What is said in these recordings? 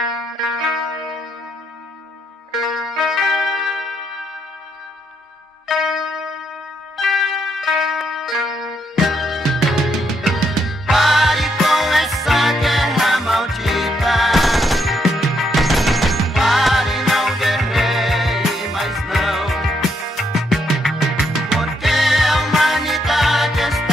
Música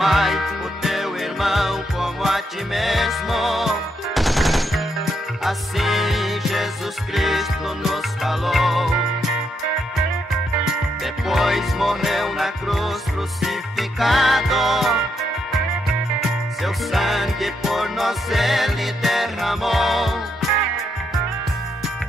Amai o teu irmão como a ti mesmo. Assim Jesus Cristo nos falou. Depois morreu na cruz crucificado. Seu sangue por nós ele derramou.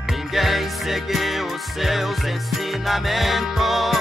Ninguém seguiu os seus ensinamentos.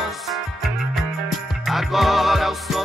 Agora o se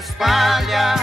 espalha.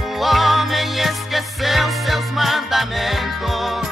O homem esqueceu seus mandamentos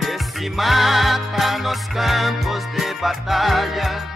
e se mata nos campos de batalha.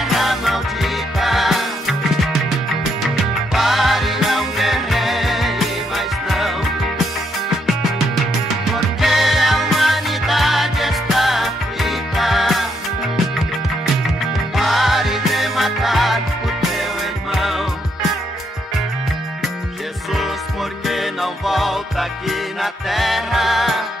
Terra.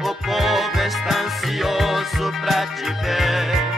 O povo está ansioso pra te ver.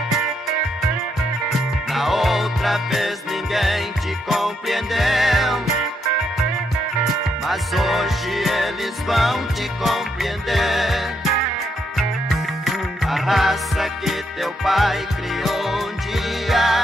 Na outra vez ninguém te compreendeu. Mas hoje eles vão te compreender. A raça que teu pai criou um dia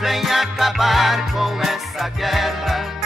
vem acabar com essa guerra.